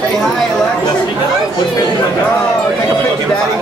Say hi, Alex. Oh, take a picture, Daddy.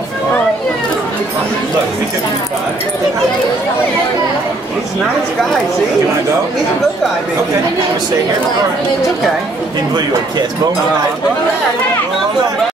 He's a nice guy, see? Can I go? He's a good guy, baby. Okay. You stay here? It's okay. Didn't put you a kiss. Boom. Uh,